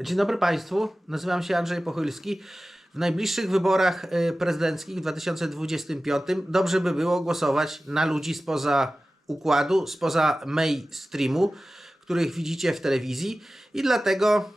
Dzień dobry Państwu, nazywam się Andrzej Pochylski. W najbliższych wyborach y, prezydenckich w 2025 dobrze by było głosować na ludzi spoza układu, spoza mainstreamu, których widzicie w telewizji i dlatego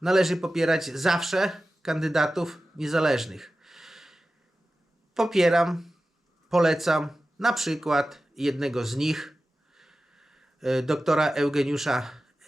należy popierać zawsze kandydatów niezależnych. Popieram, polecam na przykład jednego z nich, y, doktora Eugeniusza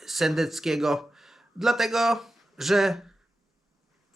Sendeckiego, dlatego że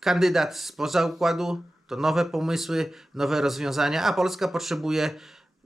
kandydat spoza układu to nowe pomysły, nowe rozwiązania, a Polska potrzebuje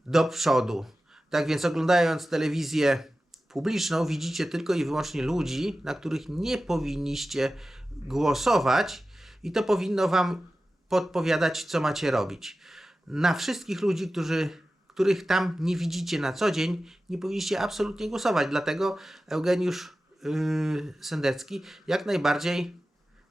do przodu. Tak więc oglądając telewizję publiczną widzicie tylko i wyłącznie ludzi, na których nie powinniście głosować i to powinno wam podpowiadać, co macie robić. Na wszystkich ludzi, którzy, których tam nie widzicie na co dzień, nie powinniście absolutnie głosować. Dlatego Eugeniusz yy, Sendecki jak najbardziej,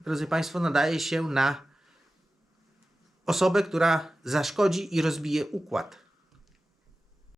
drodzy Państwo, nadaje się na osobę, która zaszkodzi i rozbije układ.